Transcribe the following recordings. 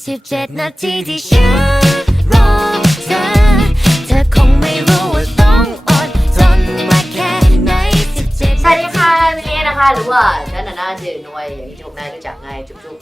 สิบเจ็ดนาทีที่ฉันรอเธอ เธอคงไม่รู้ว่าต้องอดทนมาแค่ไหนสิบเจ็ดสวัสดีค่ะวันนี้นะคะหรือว่าฉันน่ะน่าจะนวยอย่างที่ทุกนายรู้จักไงจุ๊บจุ๊บ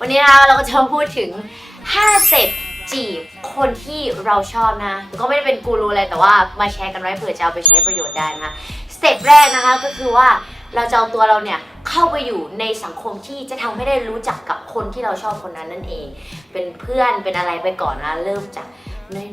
วันนี้นะคะเราก็จะพูดถึง5สเต็ปจีบคนที่เราชอบนะ ก็ไม่ได้เป็นกูรูอะไรแต่ว่ามาแชร์กันไว้เผื่อจะเอาไปใช้ประโยชน์ได้นะคะสเต็ปแรกนะคะก็คือว่าเราจะเอาตัวเราเนี่ย เข้าไปอยู่ในสังคมที่จะทำให้ได้รู้จักกับคนที่เราชอบคนนั้นนั่นเอง เป็นเพื่อนเป็นอะไรไปก่อนนะเริ่มจาก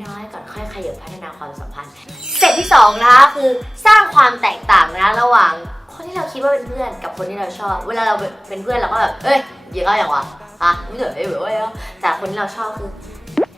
น้อยๆก่อนค่อยขยับพัฒนาความสัมพันธ์สเต็ปที่สองนะคะคือสร้างความแตกต่างนะระหว่างคนที่เราคิดว่าเป็นเพื่อนกับคนที่เราชอบ เวลาเราเป็นเพื่อนเราก็แบบเอ้ยเยอะอย่างวะอะไม่เหลือไอ้แบบว่าแต่คนที่เราชอบคือ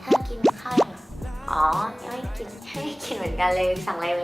ถ้ากินข้าวอ๋อยังไม่กินยังไม่กินเหมือนกันเลยสั่งอะไรไหม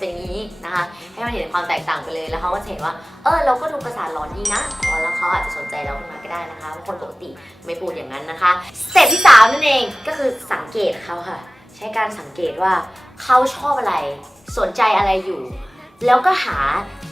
อ๋อเป็นอย่างนี้นะคะ ให้มันเห็นความแตกต่างกันเลยแล้วเขาก็จะเห็นว่า เออเราก็ดูประสาทร้อนดีนะอ๋อแล้วเขาอาจจะสนใจเราขึ้นมาก็ได้นะคะเพราะคนปกติไม่พูดอย่างนั้นนะคะสเต็ปที่สามนั่นเองก็คือสังเกตเขาค่ะ ใช้การสังเกตว่าเขาชอบอะไร สนใจอะไรอยู่ แล้วก็หา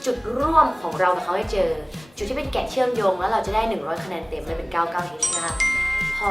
จุดร่วมของเรากับเขาให้เจอ จุดที่เป็นแกะเชื่อมโยง แล้วเราจะได้ 100คะแนนเต็มเลยเป็น 99 h นะคะพอ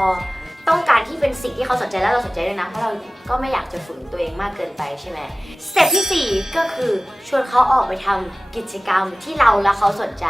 ต้องการที่เป็นสิ่งที่เขาสนใจแล้วเราสนใจด้วยนะเพราะเราก็ไม่อยากจะฝืนตัวเองมากเกินไปใช่ไหมสเต็ปที่ 4 ก็คือชวนเขาออกไปทำกิจกรรมที่เราและเขาสนใจ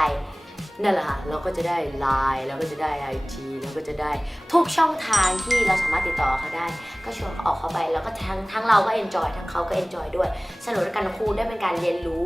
นั่นแหละค่ะเราก็จะได้ไลน์เราก็จะได้ IG เราก็จะได้ทุกช่องทางที่เราสามารถติดต่อเขาได้ ก็ชวนเขาออกเข้าไปแล้วก็ทั้งทั้งเราก็เอนจอยทั้งเขาก็เอนจอยด้วย สนุกกันคู่ได้เป็นการเรียนรู้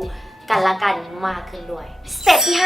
กันละกันมากขึ้นด้วยสเต็ปที่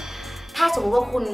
5 ถ้าสมมติว่าคุณ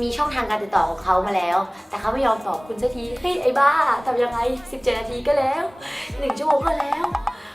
มีช่องทางการติดต่อของเขามาแล้ว แต่เขาไม่ยอมตอบคุณสักทีเฮ้ยไอ้บ้าทำยังไง 17 นาทีก็แล้ว 1 ชั่วโมงก็แล้ว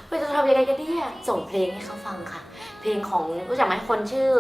เฮ้ยจะทำยังไงกันเนี่ยส่งเพลงให้เขาฟังค่ะ เพลงของรู้จักไหมคนชื่อ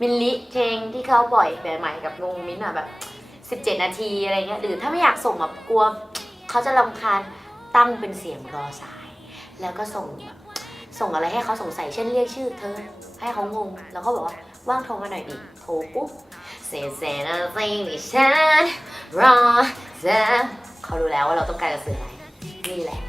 มิลลิเพลงที่เขาปล่อยแบบใหม่กับวงมินท์อะแบบ 17 นาทีอะไรเงี้ยหรือถ้าไม่อยากส่งแบบกลัวเขาจะรำคาญตั้งเป็นเสียงรอสาย แล้วก็ส่งแบบส่งอะไรให้เขาสงสัยเช่นเรียกชื่อเธอ ให้เขางงแล้วก็บอกว่าว่างโทรมาหน่อยดิโทรปุ๊บ เซเซนะสิ่งที่ฉันรอเธอเขารู้แล้วว่าเราต้องการจะสื่ออะไรนี่แหละ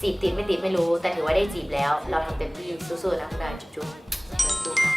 จีบติดไม่ติดไม่รู้ แต่ถือว่าได้จีบแล้ว เราทำเต็มที่สู้ๆนะคุณนายจุ๊บๆสู้ๆค่ะ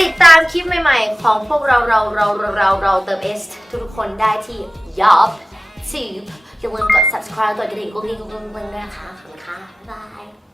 ติดตามคลิปใหม่ๆ ของพวกเราเราเราเราเราเราเติม S ทุกๆคนได้ที่ยอบทีอย่าลืมกด subscribe กดกระดิ่งกุ้งกิ้งกุ้งกิ้งด้วยนะคะขอบคุณค่ะบ๊ายบาย